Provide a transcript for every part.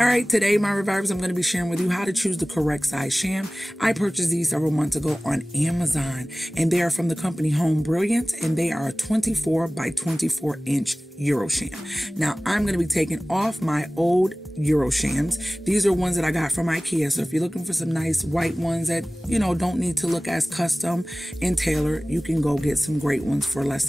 All right, today, my revivers, I'm going to be sharing with you how to choose the correct size sham. I purchased these several months ago on Amazon, and they are from the company Home Brilliant, and they are a 24 by 24 inch Euro sham. Now, I'm going to be taking off my old Euroshams. These are ones that I got from IKEA. So if you're looking for some nice white ones that, you know, don't need to look as custom and tailored, you can go get some great ones for less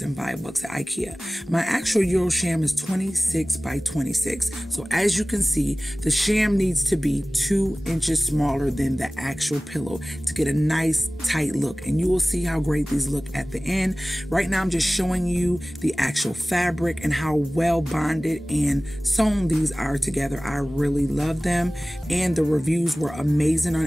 than five bucks at IKEA. My actual Eurosham is 26 by 26. So as you can see, the sham needs to be two inches smaller than the actual pillow to get a nice tight look. And you will see how great these look at the end. Right now, I'm just showing you the actual fabric and how well bonded and sewn these are together. I really love them and the reviews were amazing on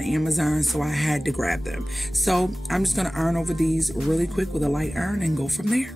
Amazon, so I had to grab them. So I'm just gonna iron over these really quick with a light iron and go from there.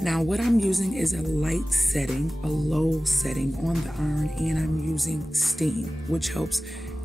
Now what I'm using is a light setting, a low setting on the iron, and I'm using steam, which helps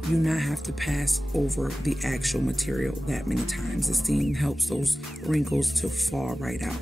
you not have to pass over the actual material that many times. The steam helps those wrinkles to fall right out.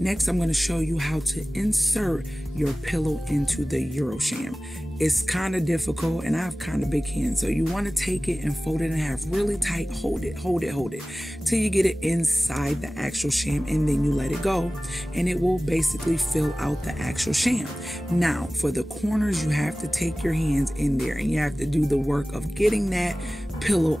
Next, I'm going to show you how to insert your pillow into the Eurosham. It's kind of difficult and I have kind of big hands. So you want to take it and fold it in half really tight. Hold it, hold it, hold it till you get it inside the actual sham and then you let it go and it will basically fill out the actual sham. Now for the corners, you have to take your hands in there and you have to do the work of getting that pillow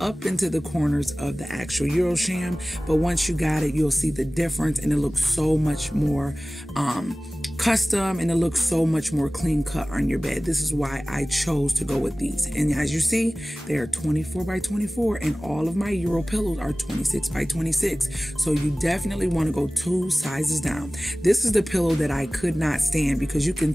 up into the corners of the actual Eurosham. But once you got it, you'll see the difference and it looks so much more um, custom and it looks so much more clean cut on your bed. This is why I chose to go with these. And as you see, they are 24 by 24 and all of my Euro pillows are 26 by 26. So you definitely want to go two sizes down. This is the pillow that I could not stand because you can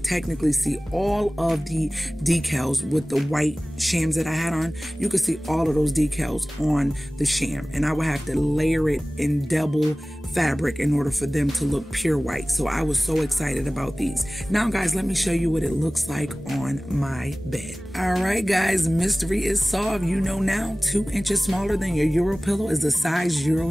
technically see all of the decals with the white shams that I had on. You can see all of those decals on the sham and I would have to layer it in double fabric in order for them to look pure white. So I was so excited about these. Now guys, let me show you what it looks like on my bed. All right guys, mystery is solved. You know now, two inches smaller than your Euro pillow is the size Euro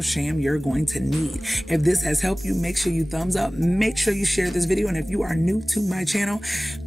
sham you're going to need. If this has helped you, make sure you thumbs up. Make sure you share this video. And if you are new to my channel,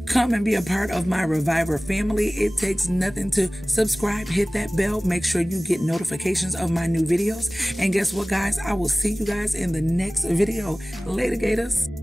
come and be a part of my Reviver family. It takes nothing to subscribe, hit that bell, make sure you get notifications of my new videos. And guess what, guys? I will see you guys in the next video. Later, Gators.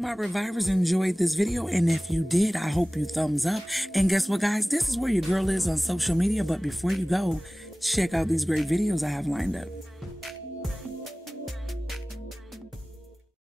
Hope my revivers enjoyed this video. And if you did, I hope you thumbs up. And guess what, guys? This is where your girl is on social media. But before you go, check out these great videos I have lined up.